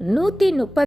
நூற்றி முப்பத்தி